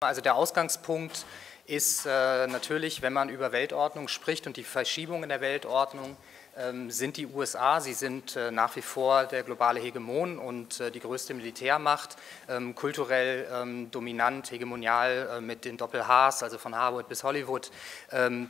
Also der Ausgangspunkt ist äh, natürlich, wenn man über Weltordnung spricht und die Verschiebung in der Weltordnung, ähm, sind die USA. Sie sind äh, nach wie vor der globale Hegemon und äh, die größte Militärmacht, ähm, kulturell ähm, dominant, hegemonial äh, mit den Doppel-Hs, also von Harvard bis Hollywood,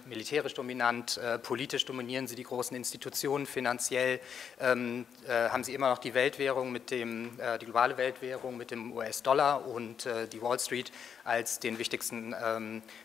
militärisch dominant, politisch dominieren sie die großen Institutionen, finanziell haben sie immer noch die Weltwährung mit dem, die globale Weltwährung mit dem US-Dollar und die Wall Street als den wichtigsten,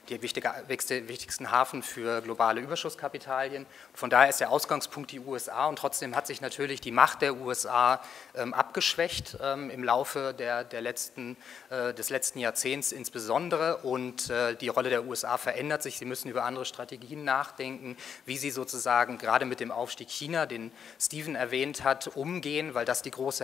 die wichtige, wichtigsten Hafen für globale Überschusskapitalien. Von daher ist der Ausgangspunkt die USA und trotzdem hat sich natürlich die Macht der USA ähm, abgeschwächt ähm, im Laufe der, der letzten, äh, des letzten Jahrzehnts insbesondere und äh, die Rolle der USA verändert sich. Sie müssen über andere Strategien nachdenken, wie sie sozusagen gerade mit dem Aufstieg China, den Steven erwähnt hat, umgehen, weil das die große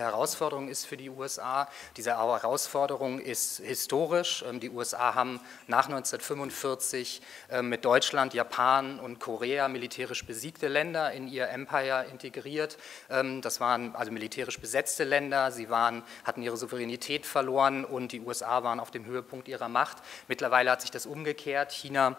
Herausforderung ist für die USA. Diese Herausforderung ist historisch. Ähm, die USA haben nach 1945 äh, mit Deutschland, Japan und Korea militärisch besiegte Länder in ihr Empire integriert. Ähm, das waren also militärisch besetzte Länder, sie waren, hatten ihre Souveränität verloren und die USA waren auf dem Höhepunkt ihrer Macht. Mittlerweile hat sich das umgekehrt. China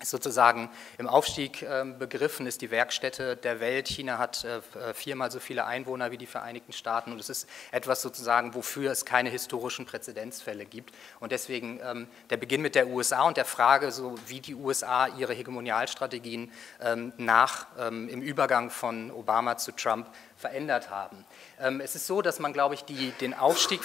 ist sozusagen im Aufstieg ähm, begriffen, ist die Werkstätte der Welt. China hat äh, äh, viermal so viele Einwohner wie die Vereinigten Staaten und es ist etwas sozusagen, wofür es keine historischen Präzedenzfälle gibt. Und deswegen ähm, der Beginn mit der USA und der Frage, so wie die USA ihre Hegemonialstrategien ähm, nach im Übergang von Obama zu Trump verändert haben. Ähm, es ist so, dass man, glaube ich, die, den Aufstieg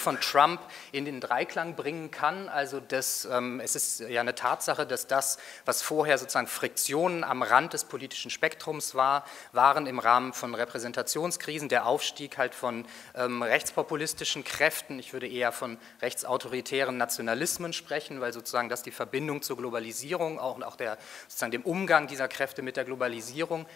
von Trump in den Dreiklang bringen kann. Also das, ähm, es ist ja eine Tatsache, dass das, was vorher sozusagen Friktionen am Rand des politischen Spektrums war, waren im Rahmen von Repräsentationskrisen der Aufstieg halt von ähm, rechtspopulistischen Kräften, ich würde eher von rechtsautoritären Nationalismen sprechen, weil sozusagen das die Verbindung zur Globalisierung auch, und auch der, sozusagen dem Umgang dieser Kräfte mit der Globalisierung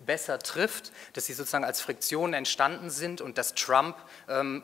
besser trifft, dass sie sozusagen als Friktionen entstanden sind und dass Trump ähm,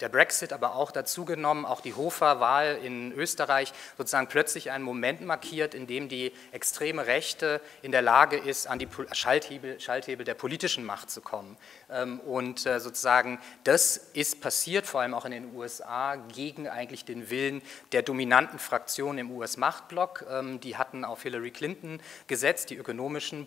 der Brexit, aber auch dazu genommen, auch die Hofer-Wahl in Österreich sozusagen plötzlich einen Moment markiert, in dem die extreme Rechte in der Lage ist, an die Schalthebel, Schalthebel der politischen Macht zu kommen. Ähm, und äh, sozusagen das ist passiert, vor allem auch in den USA, gegen eigentlich den Willen der dominanten Fraktionen im US-Machtblock. Ähm, die hatten auf Hillary Clinton gesetzt, die ökonomischen,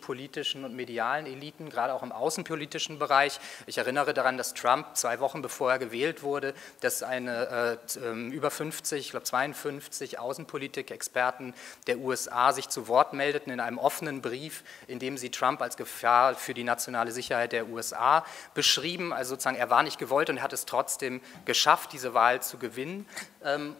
politischen und medialen Eliten, gerade auch im außenpolitischen Bereich. Ich erinnere daran, dass Trump zwei Wochen bevor er gewählt wurde, dass eine äh, ähm, über 50, ich glaube 52 Außenpolitik-Experten der USA sich zu Wort meldeten in einem offenen Brief, in dem sie Trump als Gefahr für die nationale Sicherheit der USA beschrieben. Also sozusagen, er war nicht gewollt und hat es trotzdem geschafft, diese Wahl zu gewinnen. Ähm,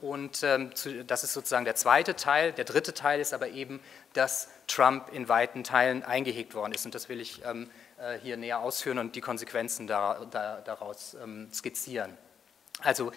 und ähm, das ist sozusagen der zweite Teil. Der dritte Teil ist aber eben, dass Trump in weiten Teilen eingehegt worden ist. Und das will ich ähm, äh, hier näher ausführen und die Konsequenzen daraus skizzieren. Also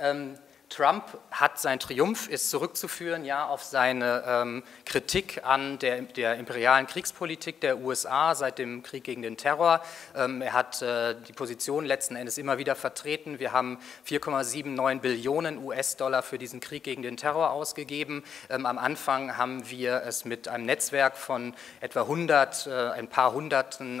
Trump hat sein Triumph ist zurückzuführen ja auf seine ähm, Kritik an der, der, imperialen Kriegspolitik der USA seit dem Krieg gegen den Terror. Ähm, er hat äh, die Position letzten Endes immer wieder vertreten. Wir haben 4,79 Billionen US-Dollar für diesen Krieg gegen den Terror ausgegeben. Ähm, am Anfang haben wir es mit einem Netzwerk von etwa 100, äh, ein paar hunderten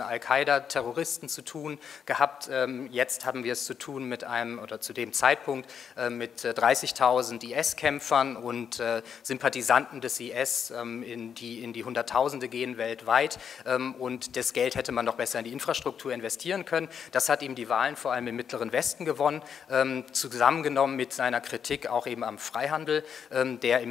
Al-Qaida-Terroristen zu tun gehabt. Ähm, jetzt haben wir es zu tun mit einem oder zu dem Zeitpunkt äh, mit äh, 30.000 IS-Kämpfern und äh, Sympathisanten des IS, ähm, in, die in die Hunderttausende gehen weltweit. Ähm, und das Geld hätte man noch besser in die Infrastruktur investieren können. Das hat ihm die Wahlen vor allem im Mittleren Westen gewonnen, ähm, zusammengenommen mit seiner Kritik auch eben am Freihandel, der im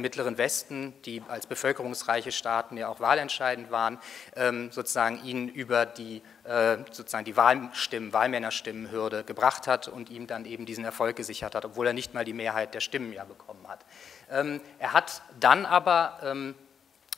Mittleren Westen, die als bevölkerungsreiche Staaten ja auch wahlentscheidend waren, sozusagen ihn über die sozusagen die Wahlstimmen, Wahlmännerstimmenhürde gebracht hat und ihm dann eben diesen Erfolg gesichert hat, obwohl er nicht mal die Mehrheit der Stimmen ja bekommen hat. Ähm, er hat dann aber ähm,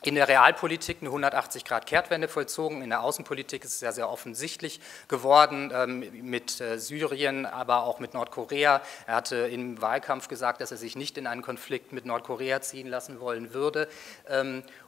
in der Realpolitik eine 180-Grad-Kehrtwende vollzogen. In der Außenpolitik ist es ja sehr offensichtlich geworden, ähm, mit äh, Syrien, aber auch mit Nordkorea. Er hatte im Wahlkampf gesagt, dass er sich nicht in einen Konflikt mit Nordkorea ziehen lassen wollen würde.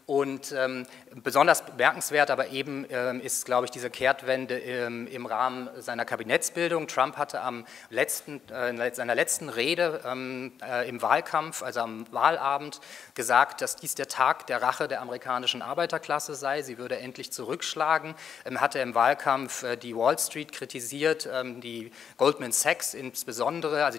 Und ähm, besonders bemerkenswert aber eben ähm, ist, glaube ich, diese Kehrtwende ähm, im Rahmen seiner Kabinettsbildung. Trump hatte am letzten, äh, in seiner letzten Rede ähm, äh, im Wahlkampf, also am Wahlabend, gesagt, dass dies der Tag der Rache der amerikanischen Arbeiterklasse sei. Sie würde endlich zurückschlagen. Er hatte im Wahlkampf die Wall Street kritisiert, die Goldman Sachs insbesondere, also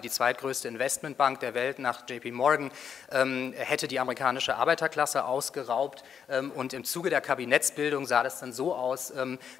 die zweitgrößte Investmentbank der Welt nach JP Morgan, hätte die amerikanische Arbeiterklasse ausgeraubt. Und im Zuge der Kabinettsbildung sah das dann so aus,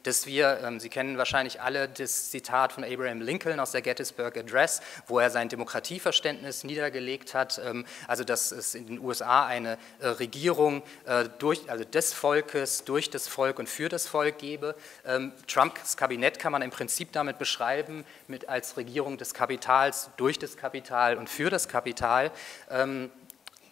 dass wir, Sie kennen wahrscheinlich alle das Zitat von Abraham Lincoln aus der Gettysburg Address, wo er sein Demokratieverständnis niedergelegt hat, ähm, also dass es in den USA eine äh, Regierung äh, durch, also des Volkes, durch das Volk und für das Volk gebe. Ähm, Trumps Kabinett kann man im Prinzip damit beschreiben, mit als Regierung des Kapitals, durch das Kapital und für das Kapital. Ähm,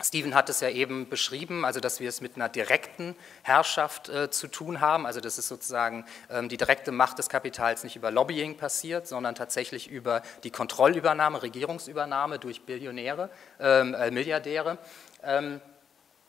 Stephen hat es ja eben beschrieben, also dass wir es mit einer direkten Herrschaft äh, zu tun haben, also dass es sozusagen ähm, die direkte Macht des Kapitals nicht über Lobbying passiert, sondern tatsächlich über die Kontrollübernahme, Regierungsübernahme durch Billionäre, ähm, äh, Milliardäre. Ähm,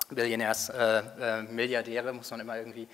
Billionärs, äh, äh Milliardäre muss man immer irgendwie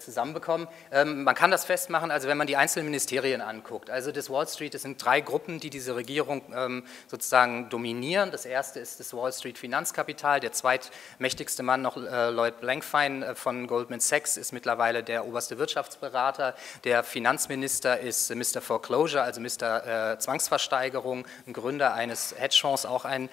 zusammenbekommen. Ähm, man kann das festmachen, also wenn man die einzelnen Ministerien anguckt. Also das Wall Street, es sind drei Gruppen, die diese Regierung ähm, sozusagen dominieren. Das erste ist das Wall Street Finanzkapital. Der zweitmächtigste Mann noch, äh, Lloyd Blankfein äh, von Goldman Sachs, ist mittlerweile der oberste Wirtschaftsberater. Der Finanzminister ist Mr. Foreclosure, also Mr. Zwangsversteigerung, ein Gründer eines Hedgefonds, auch ein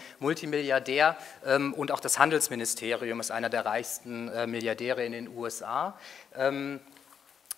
Multimilliardär. Ähm, und auch das Handelsministerium ist einer der reichsten Milliardäre in den USA. Ähm, äh,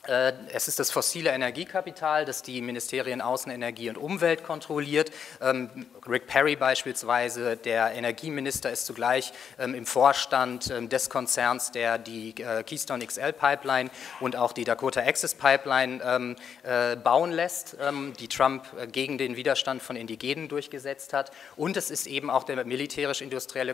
es ist das fossile Energiekapital, das die Ministerien Außenenergie und Umwelt kontrolliert. Ähm, Rick Perry beispielsweise, der Energieminister, ist zugleich ähm, im Vorstand des Konzerns, der die äh, Keystone XL Pipeline und auch die Dakota Access Pipeline äh, bauen lässt, die Trump gegen den Widerstand von Indigenen durchgesetzt hat. Und es ist eben auch der militärisch-industrielle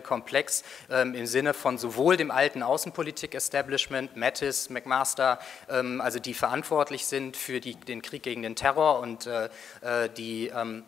Komplex im Sinne von sowohl dem alten Außenpolitik-Establishment, Mattis, McMaster, also die verantwortlich sind für die, den Krieg gegen den Terror und äh, äh die ähm,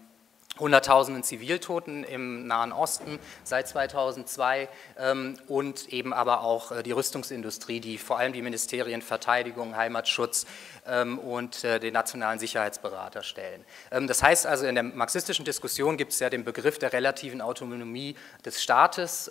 Hunderttausenden Ziviltoten im Nahen Osten seit 2002 ähm, und eben aber auch äh, die Rüstungsindustrie, die vor allem die Ministerien Verteidigung, Heimatschutz und äh, den nationalen Sicherheitsberater stellen. Ähm, das heißt also, in der marxistischen Diskussion gibt es ja den Begriff der relativen Autonomie des Staates,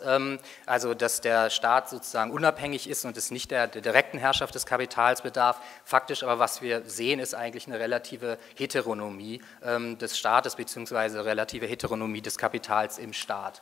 also dass der Staat sozusagen unabhängig ist und es nicht der, direkten Herrschaft des Kapitals bedarf. Faktisch aber, was wir sehen, ist eigentlich eine relative Heteronomie des Staates beziehungsweise relative Heteronomie des Kapitals im Staat.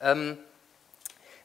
Ähm,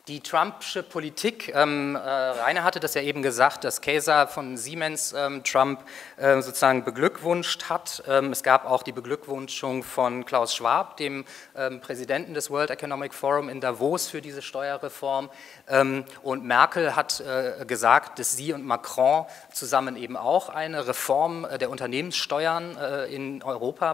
die Trumpsche Politik, ähm, äh, Rainer hatte das ja eben gesagt, dass Kaiser von Siemens ähm, Trump äh, sozusagen beglückwünscht hat. Ähm, es gab auch die Beglückwünschung von Klaus Schwab, dem ähm, Präsidenten des World Economic Forum in Davos für diese Steuerreform. Ähm, und Merkel hat äh, gesagt, dass sie und Macron zusammen eben auch eine Reform äh, der Unternehmenssteuern äh, in Europa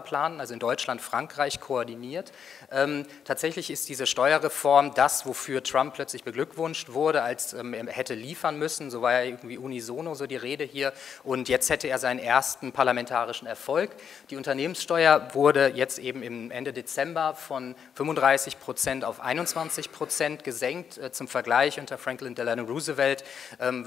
planen, also in Deutschland, Frankreich koordiniert. Ähm, tatsächlich ist diese Steuerreform das, wofür Trump plötzlich beglückwünscht wurde, als ähm, er hätte liefern müssen. So war ja irgendwie unisono so die Rede hier. Und jetzt hätte er seinen ersten parlamentarischen Erfolg. Die Unternehmenssteuer wurde jetzt eben im Ende Dezember von 35 Prozent auf 21 Prozent gesenkt. Äh, zum Vergleich unter Franklin Delano Roosevelt ähm,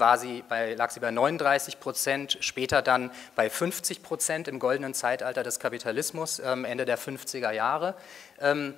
war sie bei, lag sie bei 39 Prozent, später dann bei 50 Prozent im goldenen Zeitalter des Kapitalismus, Ende der 50er Jahre. Ähm,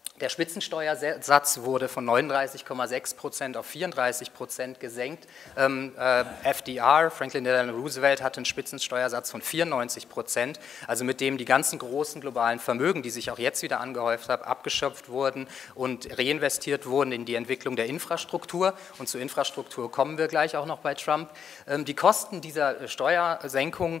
der Spitzensteuersatz wurde von 39,6 Prozent auf 34 Prozent gesenkt. Ähm, äh, FDR, Franklin Delano Roosevelt, hatte einen Spitzensteuersatz von 94 Prozent, also mit dem die ganzen großen globalen Vermögen, die sich auch jetzt wieder angehäuft haben, abgeschöpft wurden und reinvestiert wurden in die Entwicklung der Infrastruktur. Und zur Infrastruktur kommen wir gleich auch noch bei Trump. Ähm, die Kosten dieser Steuersenkung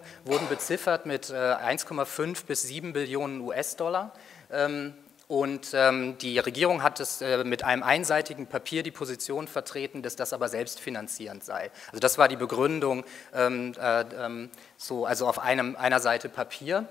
wurden beziffert mit äh, 1,5 bis 7 Billionen US-Dollar. Ähm, und ähm, die Regierung hat es äh, mit einem einseitigen Papier die Position vertreten, dass das aber selbstfinanzierend sei. Also das war die Begründung, ähm, äh, ähm, so, also auf einem, einer Seite Papier.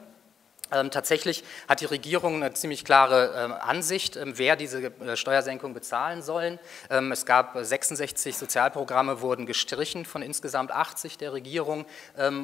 Ähm, tatsächlich hat die Regierung eine ziemlich klare ähm, Ansicht, ähm, wer diese äh, Steuersenkung bezahlen sollen. es gab 66 Sozialprogramme, wurden gestrichen von insgesamt 80 der Regierung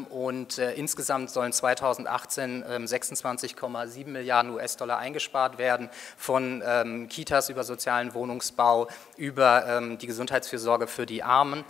und äh, insgesamt sollen 2018 26,7 Milliarden US-Dollar eingespart werden, von Kitas über sozialen Wohnungsbau, über die Gesundheitsfürsorge für die Armen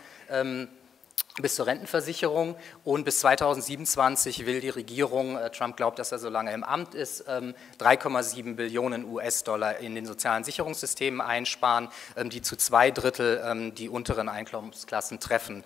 bis zur Rentenversicherung und bis 2027 will die Regierung, äh, Trump glaubt, dass er so lange im Amt ist, 3,7 ähm, Billionen US-Dollar in den sozialen Sicherungssystemen einsparen, ähm, die zu zwei Drittel ähm, die unteren Einkommensklassen treffen,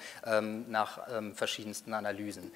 nach verschiedensten Analysen.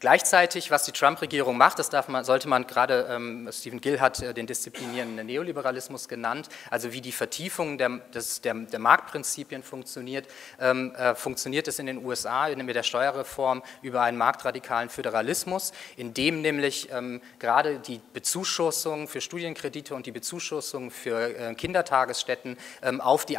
Gleichzeitig, was die Trump-Regierung macht, das man, sollte man gerade, Stephen Gill hat äh, den disziplinierenden Neoliberalismus genannt, also wie die Vertiefung der, des, der, der Marktprinzipien funktioniert, äh, funktioniert es in den USA USA mit der Steuerreform über einen marktradikalen Föderalismus, in dem nämlich ähm, gerade die Bezuschussung für Studienkredite und die Bezuschussung für äh, Kindertagesstätten ähm, auf die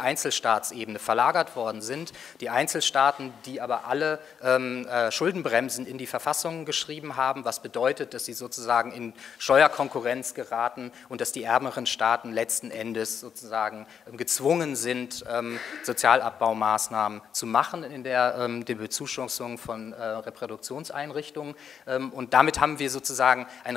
Einzelstaatsebene verlagert worden sind. Die Einzelstaaten, die aber alle ähm, äh, Schuldenbremsen in die Verfassungen geschrieben haben, was bedeutet, dass sie sozusagen in Steuerkonkurrenz geraten und dass die ärmeren Staaten letzten Endes sozusagen ähm, gezwungen sind, ähm, Sozialabbaumaßnahmen zu machen in der ähm, die Bezuschussung von äh, Reproduktionseinrichtungen. Ähm, und damit haben wir sozusagen ein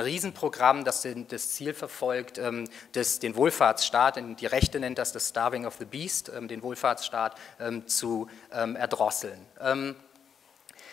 Riesenprogramm, das den, das Ziel verfolgt, ähm, des, den Wohlfahrtsstaat, die Rechte nennt das das Starving of the Beast, ähm, den Wohlfahrtsstaat ähm, zu ähm, erdrosseln.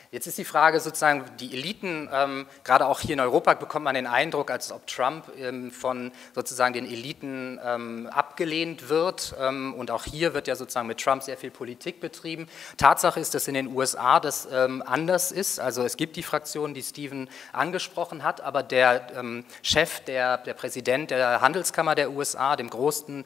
Jetzt ist die Frage sozusagen, die Eliten, ähm, gerade auch hier in Europa bekommt man den Eindruck, als ob Trump ähm, von sozusagen den Eliten ähm, abgelehnt wird ähm, und auch hier wird ja sozusagen mit Trump sehr viel Politik betrieben. Tatsache ist, dass in den USA das ähm, anders ist, also es gibt die Fraktion, die Steven angesprochen hat, aber der ähm, Chef, der, der Präsident der Handelskammer der USA, dem größten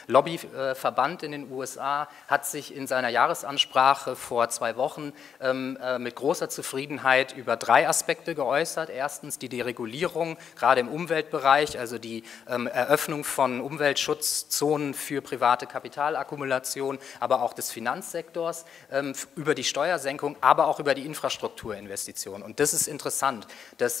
Lobbyverband in den USA, hat sich in seiner Jahresansprache vor zwei Wochen äh, mit großer Zufriedenheit über drei Aspekte geäußert. Erstens die Deregulierung, gerade im Umweltbereich, also die ähm, Eröffnung von Umweltschutzzonen für private Kapitalakkumulation, aber auch des Finanzsektors, ähm, über die Steuersenkung, aber auch über die Infrastrukturinvestitionen. Und das ist interessant, dass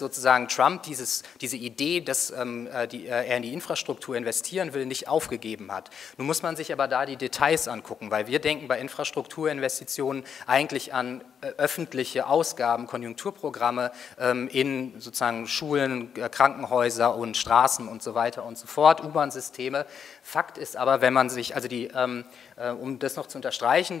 sozusagen Trump dieses, diese Idee, dass ähm, äh, die, äh, er in die Infrastruktur investieren will, nicht aufgegeben hat. Nun muss man sich aber da die Details angucken, weil wir denken bei Infrastrukturinvestitionen eigentlich an öffentliche Ausgaben Konjunkturprogramme ähm, in sozusagen Schulen, äh, Krankenhäuser und Straßen und so weiter und so fort, U-Bahn-Systeme. Fakt ist aber, wenn man sich, also die, ähm, äh, um das noch zu unterstreichen,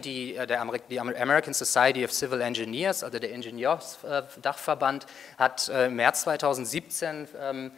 die, äh, der Amerik die American Society of Civil Engineers, also der Ingenieursdachverband, hat im März 2017 ähm,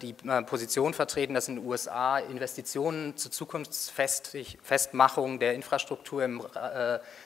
die Position vertreten, dass in den USA Investitionen zur Zukunftsfestmachung der Infrastruktur im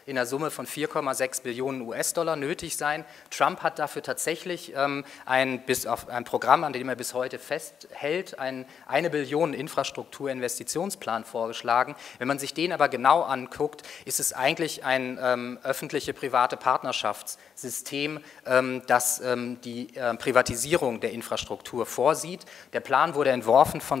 in der Summe von 4,6 Billionen US-Dollar nötig sein. Trump hat dafür tatsächlich ähm, ein, bis auf ein Programm, an dem er bis heute festhält, ein eine Billion Infrastrukturinvestitionsplan vorgeschlagen. Wenn man sich den aber genau anguckt, ist es eigentlich ein ähm, öffentliche private Partnerschaftssystem, ähm, das ähm, die äh, Privatisierung der Infrastruktur vorsieht. Der Plan wurde entworfen von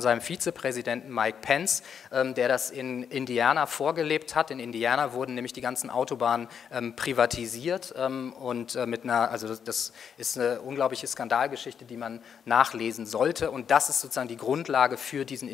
seinem Vizepräsidenten Mike Pence, ähm, der das in Indiana vorgelebt hat. In Indiana wurden nämlich die ganzen Autobahnen ähm, privatisiert ähm, und äh, mit einer, also das, das, ist eine unglaubliche Skandalgeschichte, die man nachlesen sollte. Und das ist sozusagen die Grundlage für diesen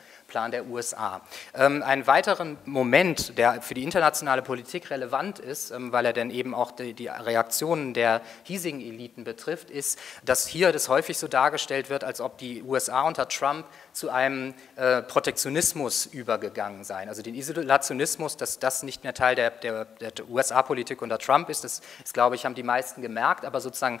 Infrastrukturplan der USA. Ähm, ein weiterer Moment, der für die internationale Politik relevant ist, ähm, weil er dann eben auch die, die Reaktionen der hiesigen Eliten betrifft, ist, dass hier das häufig so dargestellt wird, als ob die USA unter Trump zu einem äh, Protektionismus übergegangen seien. Also den Isolationismus, dass das nicht mehr Teil der, der, der USA-Politik unter Trump ist, das, das, glaube ich, haben die meisten gemerkt, aber sozusagen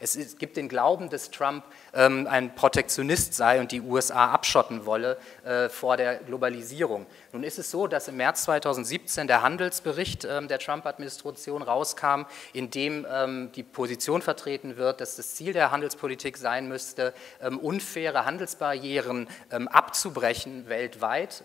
es, es gibt den Glauben, dass Trump ähm, ein Protektionist sei und die USA abschotten wolle äh, vor der Globalisierung. Nun ist es so, dass im März 2017 der Handelsbericht ähm, der Trump-Administration rauskam, in dem ähm, die Position vertreten wird, dass das Ziel der Handelspolitik sein müsste, ähm, unfaire Handelsbarrieren abzubrechen weltweit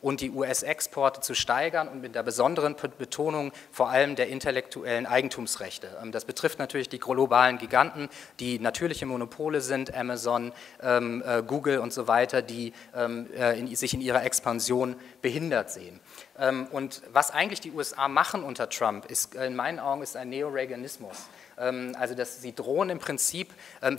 und die US-Exporte zu steigern und mit der besonderen Betonung vor allem der intellektuellen Eigentumsrechte. Das betrifft natürlich die globalen Giganten, die natürliche Monopole sind, Amazon, äh, Google und so weiter, die äh, in, sich in ihrer Expansion behindert sehen. Ähm, und was eigentlich die USA machen unter Trump, ist in meinen Augen ist ein Neo-Reaganismus. Ähm, also dass sie drohen im Prinzip, ähm,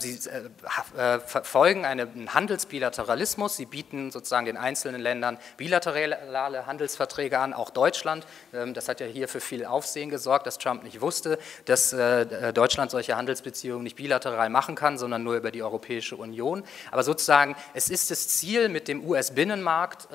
sie äh, äh, verfolgen einen Handelsbilateralismus, sie bieten sozusagen den einzelnen Ländern bilaterale Handelsverträge an, auch Deutschland. Das hat ja hier für viel Aufsehen gesorgt, dass Trump nicht wusste, dass äh, Deutschland solche Handelsbeziehungen nicht bilateral machen kann, sondern nur über die Europäische Union. Aber sozusagen, es ist das Ziel, mit dem US-Binnenmarkt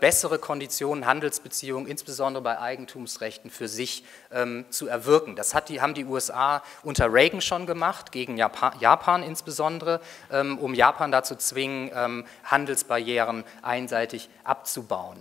bessere Konditionen, Handel Handelsbeziehungen, insbesondere bei Eigentumsrechten, für sich ähm, zu erwirken. Das die, haben die USA unter Reagan schon gemacht, gegen Japan, Japan insbesondere, ähm, um Japan dazu zwingen, ähm, Handelsbarrieren einseitig abzubauen.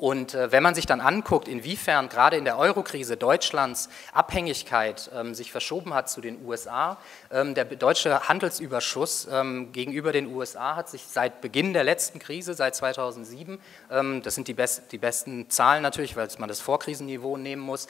Und äh, wenn man sich dann anguckt, inwiefern gerade in der Eurokrise Deutschlands Abhängigkeit ähm, sich verschoben hat zu den USA, ähm, der deutsche Handelsüberschuss ähm, gegenüber den USA hat sich seit Beginn der letzten Krise, seit 2007, ähm, das sind die, best, die, besten Zahlen natürlich, weil man das Vorkrisenniveau nehmen muss,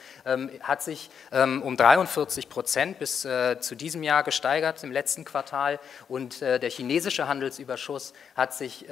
hat sich um 43 Prozent bis äh, zu diesem Jahr gesteigert im letzten Quartal. Und äh, der chinesische Handelsüberschuss hat sich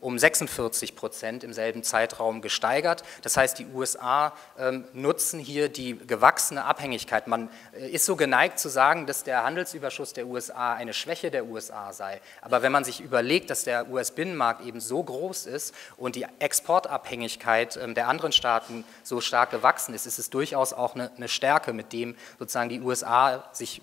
um 46 Prozent im selben Zeitraum gesteigert gesteigert. Das heißt, die USA ähm, nutzen hier die gewachsene Abhängigkeit. Man äh, ist so geneigt zu sagen, dass der Handelsüberschuss der USA eine Schwäche der USA sei. Aber wenn man sich überlegt, dass der US-Binnenmarkt eben so groß ist und die Exportabhängigkeit ähm, der anderen Staaten so stark gewachsen ist, ist es durchaus auch eine, eine Stärke, mit dem sozusagen die USA sich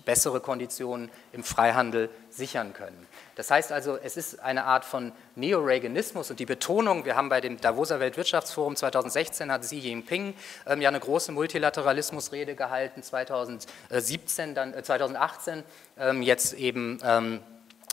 bessere Konditionen im Freihandel sichern können. Das heißt also, es ist eine Art von Neo-Reaganismus und die Betonung, wir haben bei dem Davoser Weltwirtschaftsforum 2016 hat Xi Jinping ähm, ja eine große Multilateralismusrede gehalten, 2017, dann, äh, 2018 ähm, jetzt eben ähm,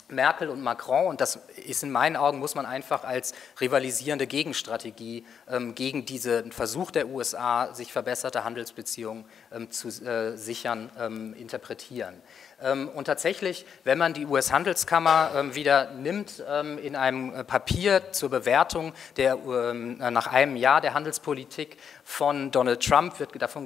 Merkel und Macron, und das ist in meinen Augen, muss man einfach als rivalisierende Gegenstrategie gegen diesen Versuch der USA, sich verbesserte Handelsbeziehungen ähm, zu äh, sichern, ähm, interpretieren. Ähm, und tatsächlich, wenn man die US-Handelskammer ähm, wieder nimmt ähm, in einem äh, Papier zur Bewertung der, nach einem Jahr der Handelspolitik von Donald Trump, wird davon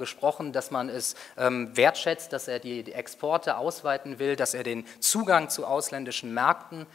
gesprochen, dass man es wertschätzt, dass er die Exporte ausweiten will, dass er den Zugang zu ausländischen Märkten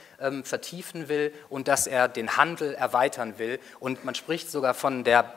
vertiefen will und dass er den Handel erweitern will. Und man spricht sogar von der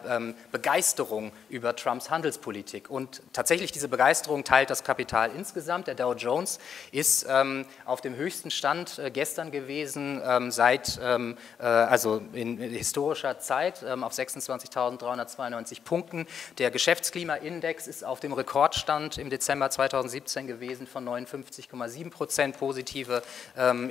Begeisterung über Trumps Handelspolitik. Und tatsächlich diese Begeisterung teilt das Kapital insgesamt. Der Dow Jones ist ähm, auf dem höchsten Stand äh, gestern gewesen, ähm, seit, ähm, äh, also in, in, historischer Zeit, ähm, auf 26.392 Punkten. Der Geschäftsklimaindex ist auf dem Rekordstand im Dezember 2017 gewesen von 59,7 Prozent positive ähm,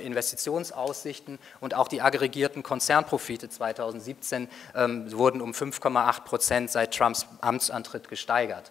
Investitionsaussichten und auch die aggregierten Konzernprofite 2017 ähm, wurden um 5,8 Prozent seit Trumps Amtsantritt gesteigert.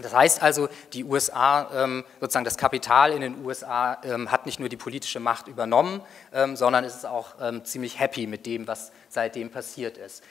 Das heißt also, die USA, ähm, sozusagen das Kapital in den USA ähm, hat nicht nur die politische Macht übernommen, ähm, sondern ist auch ziemlich happy mit dem, was seitdem passiert ist.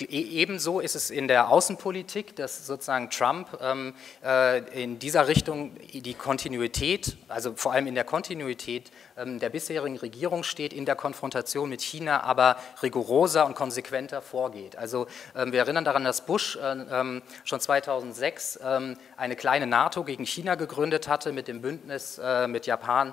E-, ebenso ist es in der Außenpolitik, dass sozusagen Trump ähm, äh, in dieser Richtung die Kontinuität, also vor allem in der Kontinuität ähm, der bisherigen Regierung steht, in der Konfrontation mit China aber rigoroser und konsequenter vorgeht. Also ähm, wir erinnern daran, dass Bush äh, ähm, schon 2006 ähm, eine kleine NATO gegen China gegründet hatte mit dem Bündnis äh, mit Japan,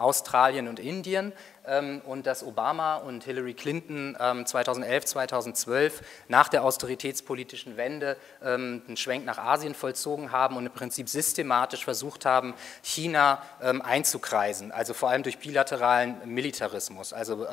Australien und Indien ähm, und dass Obama und Hillary Clinton 2011, 2012 nach der austeritätspolitischen Wende ähm, einen Schwenk nach Asien vollzogen haben und im Prinzip systematisch versucht haben, China ähm, einzukreisen, also vor allem durch bilateralen Militarismus, also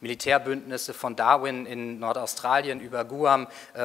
Militärbündnisse von Darwin in Nordaustralien über Guam, äh,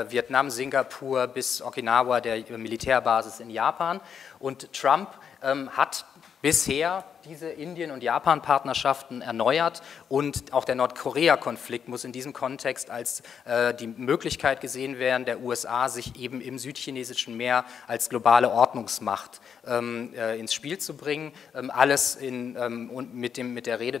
Vietnam, Singapur bis Okinawa, der Militärbasis in Japan. Und Trump hat bisher diese Indien- und Japan-Partnerschaften erneuert und auch der Nordkorea-Konflikt muss in diesem Kontext als äh, die Möglichkeit gesehen werden, der USA sich eben im südchinesischen Meer als globale Ordnungsmacht ähm, äh, ins Spiel zu bringen. Ähm, alles in, ähm, und mit, dem, mit der Rede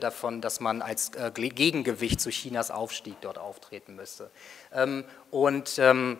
davon, dass man als äh, Gegengewicht zu Chinas Aufstieg dort auftreten müsste. Ähm, und ähm,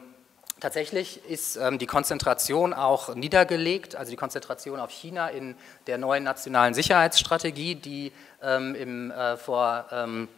Tatsächlich ist ähm, die Konzentration auch niedergelegt, also die Konzentration auf China in der neuen nationalen Sicherheitsstrategie, die ähm, im, äh, vor ähm,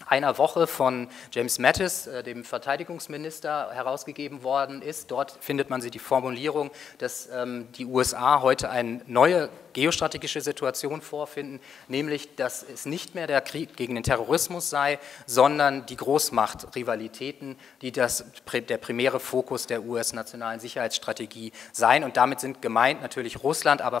einer Woche von James Mattis, äh, dem Verteidigungsminister, herausgegeben worden ist. Dort findet man sie die Formulierung, dass ähm, die USA heute eine neue geostrategische Situation vorfinden, nämlich dass es nicht mehr der Krieg gegen den Terrorismus sei, sondern die Großmachtrivalitäten, die das, der primäre Fokus der US-nationalen Sicherheitsstrategie seien. Und damit sind gemeint natürlich Russland, aber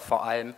vor allem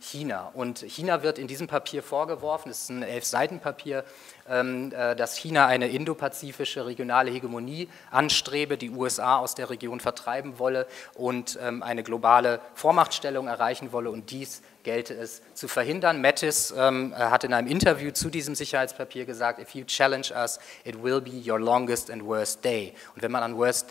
China. Und China wird in diesem Papier vorgeworfen, es ist ein Elf-Seiten-Papier, ähm, äh, dass China eine indopazifische regionale Hegemonie anstrebe, die USA aus der Region vertreiben wolle und ähm, eine globale Vormachtstellung erreichen wolle und dies gelte es zu verhindern. Mattis ähm, hat in einem Interview zu diesem Sicherheitspapier gesagt, if you challenge us, it will be your longest and worst day. Und wenn man an worst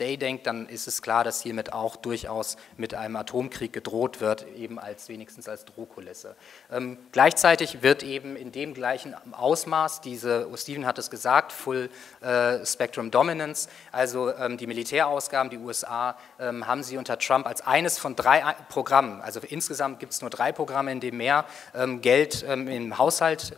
day denkt, dann ist es klar, dass hiermit auch durchaus mit einem Atomkrieg gedroht wird, eben als wenigstens als Drohkulisse. Ähm, gleichzeitig wird eben in dem gleichen Ausmaß diese, Stephen hat es gesagt, Full äh, Spectrum Dominance, also ähm, die Militärausgaben, die USA ähm, haben sie unter Trump als eines von drei Programmen, also insgesamt gibt es nur drei Programme, in denen mehr ähm, Geld ähm, im Haushalt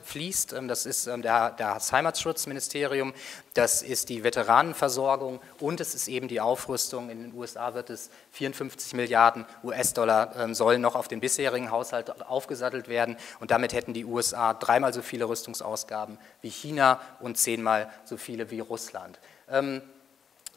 fließt. Ähm, das ist der, das Heimatschutzministerium, das ist die Veteranenversorgung und es ist eben die Aufrüstung. In den USA wird es 54 Milliarden US-Dollar sollen noch auf den bisherigen Haushalt aufgesattelt werden und damit hätten die USA dreimal so viele Rüstungsausgaben wie China und zehnmal so viele wie Russland.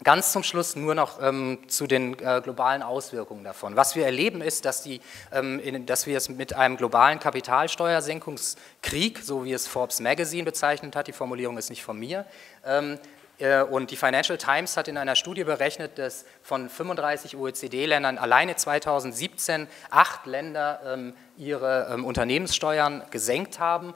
Ganz zum Schluss nur noch ähm, zu den äh, globalen Auswirkungen davon. Was wir erleben ist, dass, die, ähm, in, dass wir es mit einem globalen Kapitalsteuersenkungskrieg, so wie es Forbes Magazine bezeichnet hat, die Formulierung ist nicht von mir, ähm, äh, und die Financial Times hat in einer Studie berechnet, dass von 35 OECD-Ländern alleine 2017 acht Länder ähm, ihre ähm, Unternehmenssteuern gesenkt haben.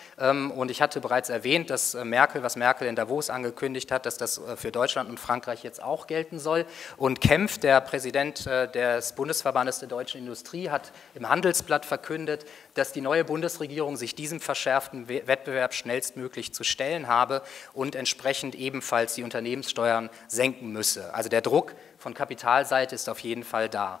Ähm, und ich hatte bereits erwähnt, dass äh, Merkel, was Merkel in Davos angekündigt hat, dass das äh, für Deutschland und Frankreich jetzt auch gelten soll. Und Kempf, der Präsident des Bundesverbandes der deutschen Industrie, hat im Handelsblatt verkündet, dass die neue Bundesregierung sich diesem verschärften Wettbewerb schnellstmöglich zu stellen habe und entsprechend ebenfalls die Unternehmenssteuern senken müsse. Also der Druck von Kapitalseite ist auf jeden Fall da.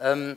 Ähm,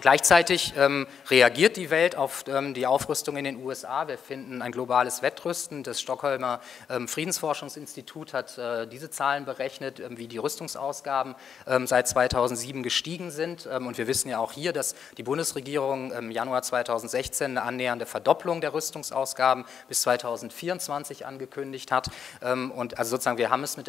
Gleichzeitig ähm, reagiert die Welt auf ähm, die Aufrüstung in den USA. Wir finden ein globales Wettrüsten. Das Stockholmer ähm, Friedensforschungsinstitut hat äh, diese Zahlen berechnet, ähm, wie die Rüstungsausgaben ähm, seit 2007 gestiegen sind. Ähm, und wir wissen ja auch hier, dass die Bundesregierung im Januar 2016 eine annähernde Verdopplung der Rüstungsausgaben bis 2024 angekündigt hat. und also sozusagen, wir haben es mit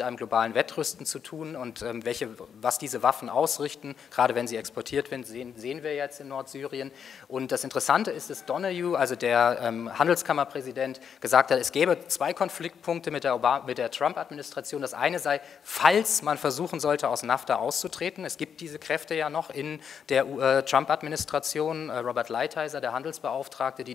einem globalen Wettrüsten zu tun und welche, was diese Waffen ausrichten, gerade wenn sie exportiert werden, sehen, sehen wir jetzt in Nordsyrien. Und das Interessante ist, dass Donahue, also der ähm, Handelskammerpräsident, gesagt hat, es gäbe zwei Konfliktpunkte mit der, der Trump-Administration. Das eine sei, falls man versuchen sollte, aus NAFTA auszutreten. Es gibt diese Kräfte ja noch in der äh, Trump-Administration. Äh, Robert Lighthizer, der Handelsbeauftragte, die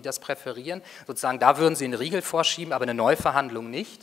das präferieren. Sozusagen, da würden sie einen Riegel vorschieben, aber eine Neuverhandlung nicht.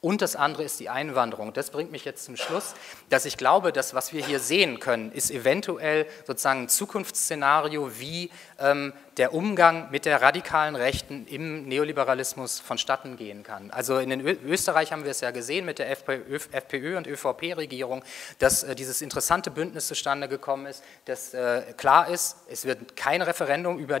Und das andere ist die Einwanderung. Das bringt mich jetzt zum Schluss, dass ich glaube, dass was wir hier sehen können, ist eventuell sozusagen ein Zukunftsszenario, wie ähm, der Umgang mit der radikalen Rechten im Neoliberalismus vonstatten gehen kann. Also in Österreich haben wir es ja gesehen mit der FPÖ und ÖVP-Regierung, dass äh, dieses interessante Bündnis zustande gekommen ist, dass äh, klar ist, es wird kein Referendum über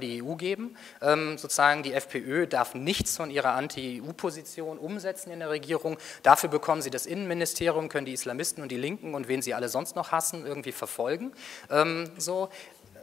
die EU geben. Ähm, sozusagen die FPÖ darf nichts von ihrer Anti-EU-Position umsetzen in der Regierung. Dafür bekommen sie das Innenministerium, können die Islamisten und die Linken und wen sie alle sonst noch hassen, irgendwie verfolgen. Ähm, so,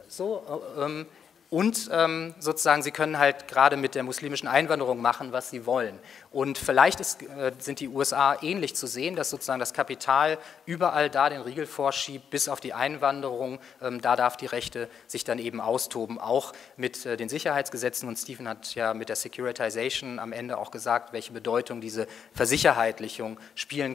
so äh, ähm, und ähm, sozusagen, sie können halt gerade mit der muslimischen Einwanderung machen, was sie wollen. Und vielleicht ist, äh, sind die USA ähnlich zu sehen, dass sozusagen das Kapital überall da den Riegel vorschiebt, bis auf die Einwanderung. Ähm, da darf die Rechte sich dann eben austoben, auch mit äh, den Sicherheitsgesetzen. Und Stephen hat ja mit der Securitization am Ende auch gesagt, welche Bedeutung diese Versicherheitlichung spielen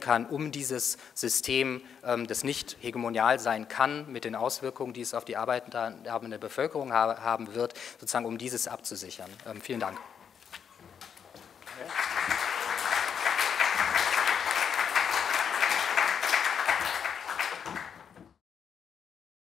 kann, um dieses System, ähm, das nicht hegemonial sein kann, mit den Auswirkungen, die es auf die arbeitende Bevölkerung haben haben wird, sozusagen um dieses abzusichern. Ähm, vielen Dank. Ja.